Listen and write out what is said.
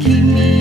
keep me